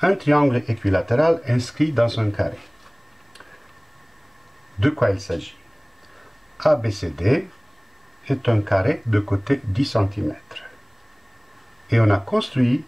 un triangle équilatéral inscrit dans un carré. De quoi il s'agit? ABCD est un carré de côté 10 cm. Et on a construit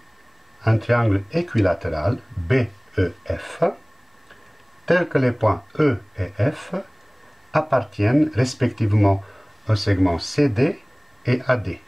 un triangle équilatéral BEF tel que les points E et F appartiennent respectivement au segment CD et AD.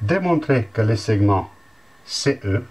Démontrer que les segments CE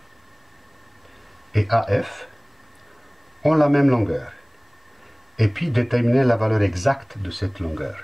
et AF ont la même longueur et puis déterminer la valeur exacte de cette longueur.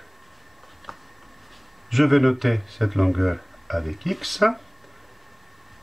Je vais noter cette longueur avec x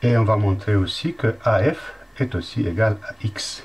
et on va montrer aussi que AF est aussi égal à x.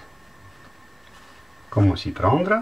Comment s'y prendre?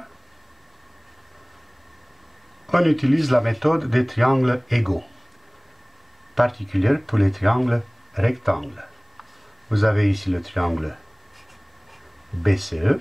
On utilise la méthode des triangles égaux, particulière pour les triangles rectangles. Vous avez ici le triangle BCE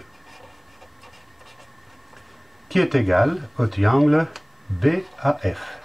qui est égal au triangle BAF.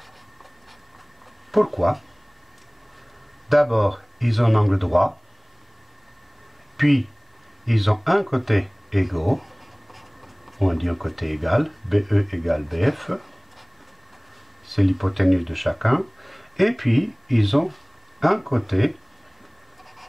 Pourquoi? D'abord, ils ont un angle droit, puis ils ont un côté égaux, on dit un côté égal, BE égale BF, c'est l'hypoténuse de chacun, et puis ils ont un côté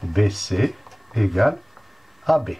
BC égale AB.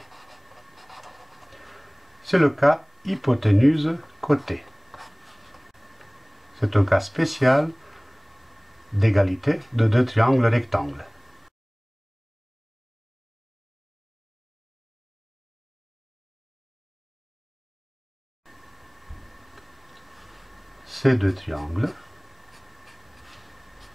C'est le cas hypoténuse côté. C'est un cas spécial d'égalité de deux triangles rectangles. Ces deux triangles,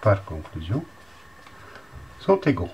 par conclusion, sont égaux,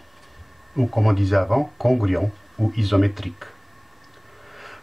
ou comme on disait avant, congruents ou isométriques.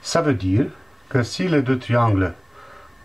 Ça veut dire que si les deux triangles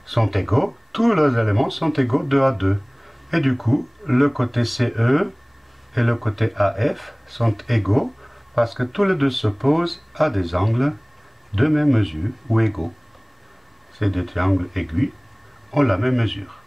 sont égaux, tous leurs éléments sont égaux 2 à 2. Et du coup, le côté CE et le côté AF sont égaux parce que tous les deux s'opposent à des angles de même mesure ou égaux. Ces deux triangles aigus ont la même mesure.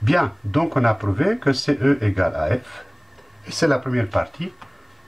Bien, donc on a prouvé que CE égale AF, et c'est la première partie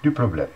du problème.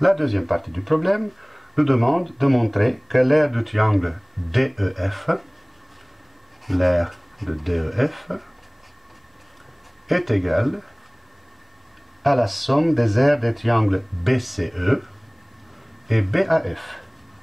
La deuxième partie du problème, nous demande de montrer que l'aire du triangle DEF, l'aire de DEF, est égale à la somme des aires des triangles BCE et BAF,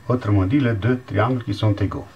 autrement dit les deux triangles qui sont égaux.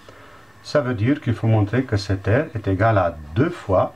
Ça veut dire qu'il faut montrer que cette aire est égale à deux fois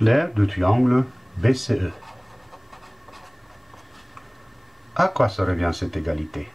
l'aire du triangle BCE. À quoi ça revient cette égalité?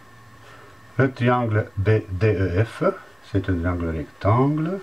Le triangle BDEF, c'est un triangle rectangle.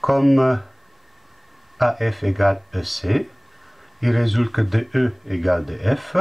Comme AF égale EC, il résulte que DE égale DF.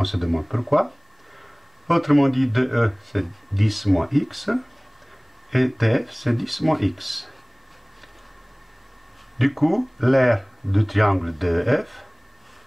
On se demande pourquoi. Autrement dit, DE c'est 10 moins X et DF c'est 10 moins X. Du coup, l'aire du triangle DEF,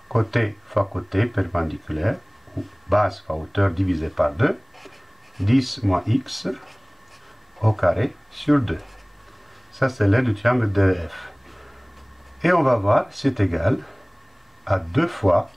côté fois côté perpendiculaire, base fois hauteur divisé par 2, 10 moins x au carré sur 2. Ça, c'est l'aire du triangle DF. Et on va voir, c'est égal à 2 fois,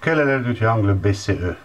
quelle est l'aire du triangle BCE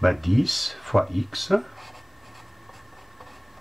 ben, 10 fois x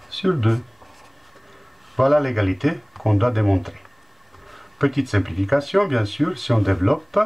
sur 2. Voilà l'égalité qu'on doit démontrer. Petite simplification, bien sûr, si on développe,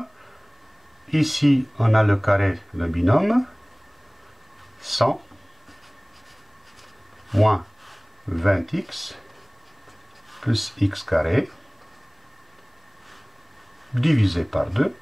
Ici, on a le carré d'un binôme. 100 moins 20x plus x carré divisé par 2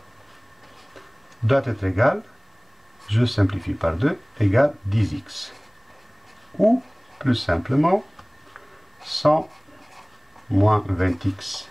doit être égal, je simplifie par 2, égal 10x. Ou, plus simplement, 100 moins 20x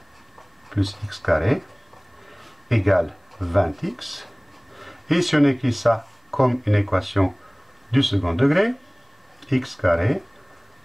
plus x carré égale 20x. Et si on écrit ça comme une équation du second degré, x carré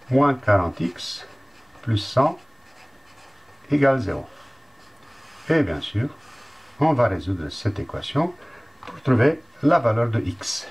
moins 40x plus 100 égale 0. Et bien sûr, on va résoudre cette équation pour trouver la valeur de x.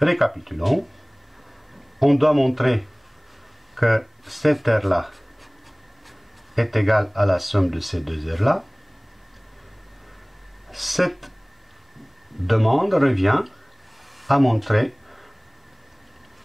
Récapitulons. On doit montrer que cette aire-là est égale à la somme de ces deux aires-là. Cette demande revient à montrer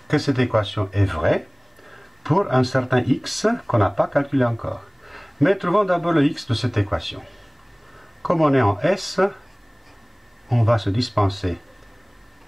que cette équation est vraie pour un certain x qu'on n'a pas calculé encore. Mais trouvons d'abord le x de cette équation. Comme on est en S, on va se dispenser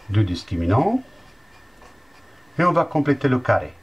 du discriminant et on va compléter le carré.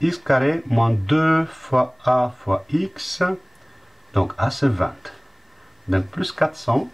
x carré moins 2 fois a fois x, donc a c'est 20. Donc plus 400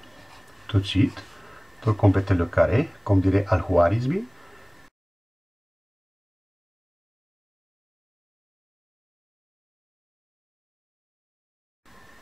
tout de suite pour compléter le carré, comme dirait Al-Khwarizmi.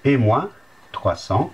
Et moins 300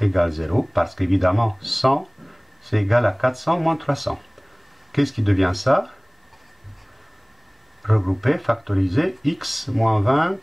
égale 0, parce qu'évidemment 100 c'est égal à 400 moins 300. Qu'est-ce qui devient ça? Regrouper, factoriser, x moins 20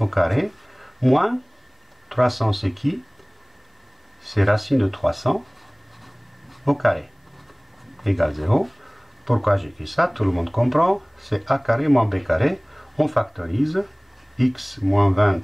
au carré, moins 300 c'est qui? C'est racine de 300 au carré, égale 0. Pourquoi j'écris ça? Tout le monde comprend. C'est a carré moins b carré. On factorise x moins 20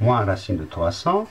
moins racine de 300,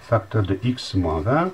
facteur de x moins 20,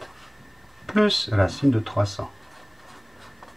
plus racine de 300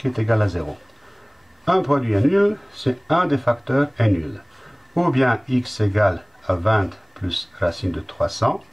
est égal à 0. Un produit est nul, c'est un des facteurs est nul. Ou bien x égale à 20 plus racine de 300,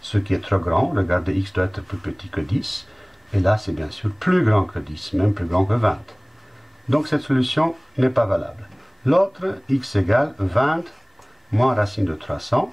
ce qui est trop grand, regardez, x doit être plus petit que 10, et là c'est bien sûr plus grand que 10, même plus grand que 20. Donc cette solution n'est pas valable. L'autre, x égale 20 moins racine de 300,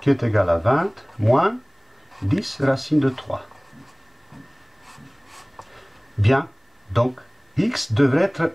qui est égal à 20 moins 10 racine de 3. Bien, donc x devrait être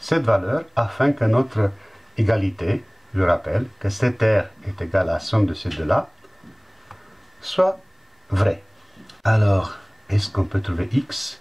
cette valeur afin que notre égalité, je rappelle que cette r est égale à la somme de ces deux-là, soit vraie. Alors, est-ce qu'on peut trouver x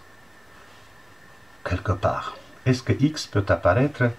quelque part? Est-ce que x peut apparaître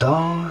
dans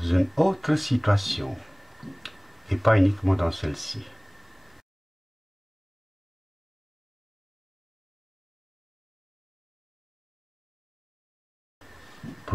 une autre situation et pas uniquement dans celle-ci?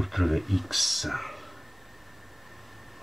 Trouver x.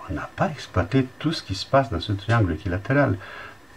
On n'a pas exploité tout ce qui se passe dans ce triangle équilatéral.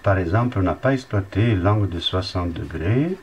Par exemple, on n'a pas exploité l'angle de 60 degrés.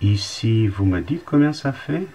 Ici, vous me dites combien ça fait?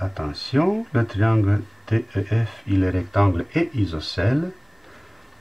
Attention, le triangle DEF, il est rectangle et isocèle.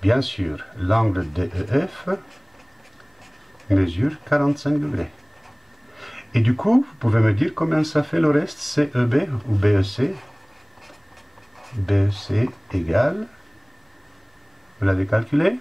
Bien sûr, l'angle DEF mesure 45 degrés. Et du coup, vous pouvez me dire combien ça fait le reste, CEB ou BEC BEC égale, vous l'avez calculé?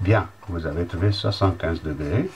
Bien, vous avez trouvé 75 degrés.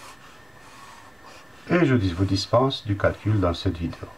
Et je vous dispense du calcul dans cette vidéo.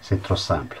C'est trop simple.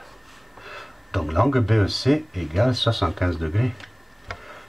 Donc l'angle BEC égale 75 degrés.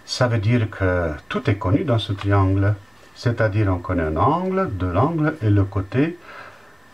Ça veut dire que tout est connu dans ce triangle. C'est-à-dire on connaît un angle, de l'angle et le côté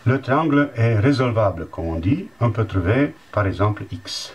le triangle est résolvable, comme on dit. On peut trouver, par exemple, x.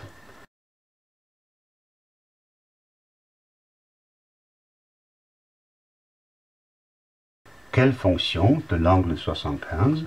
Quelle fonction de l'angle 75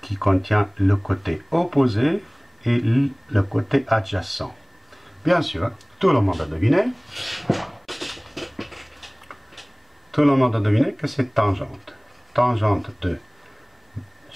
qui contient le côté opposé et le côté adjacent? Bien sûr, tout le monde a deviné. Tout le monde a deviné que c'est tangente. Tangente de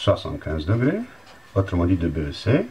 75 degrés, autrement dit de BEC,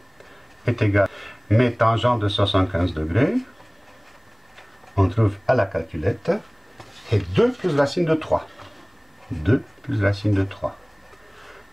est égal mais tangente de 75 degrés, on trouve à la calculette, et 2 plus racine de 3. 2 plus racine de 3.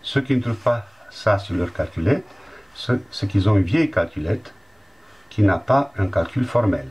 Ceux qui ne trouvent pas ça sur leur calculette, c'est qu'ils ont une vieille calculette qui n'a pas un calcul formel.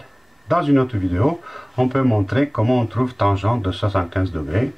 Dans une autre vidéo, on peut montrer comment on trouve tangente de 75 degrés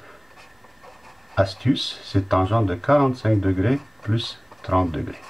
astuce, c'est tangente de 45 degrés plus 30 degrés.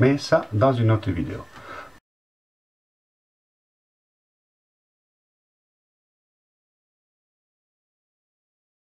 Mais ça, dans une autre vidéo.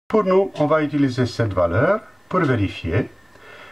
Pour nous, on va utiliser cette valeur pour vérifier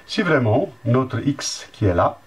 si vraiment notre x qui est là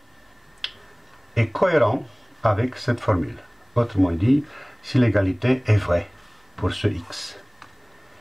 est cohérent avec cette formule. Autrement dit, si l'égalité est vraie pour ce x.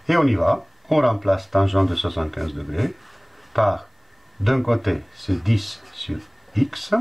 Et on y va on remplace tangente de 75 degrés par, d'un côté, c'est 10 sur x,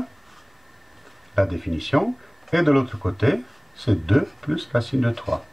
la définition, et de l'autre côté, c'est 2 plus racine de 3.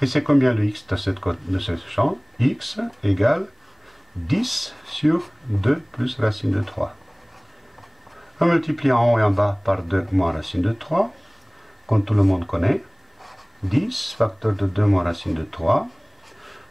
Et c'est combien le x de, cette, de ce champ? X égale 10 sur 2 plus racine de 3. On multiplie en haut et en bas par 2 moins racine de 3, comme tout le monde connaît. 10 facteur de 2 moins racine de 3.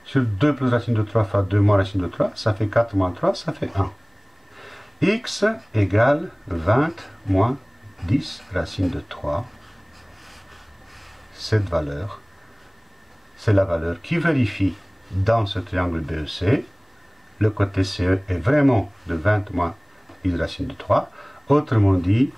Sur 2 plus racine de 3 fois 2 moins racine de 3, ça fait 4 moins 3, ça fait 1. x égale 20 moins 10 racine de 3. Cette valeur, c'est la valeur qui vérifie dans ce triangle BEC. Le côté CE est vraiment de 20 moins 10 racine de 3. Autrement dit,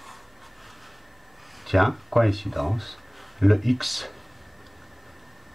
tiens, coïncidence, le x,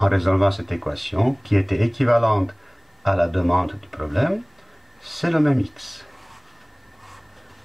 en résolvant cette équation, qui était équivalente à la demande du problème, c'est le même x.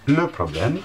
Le problème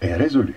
est résolu.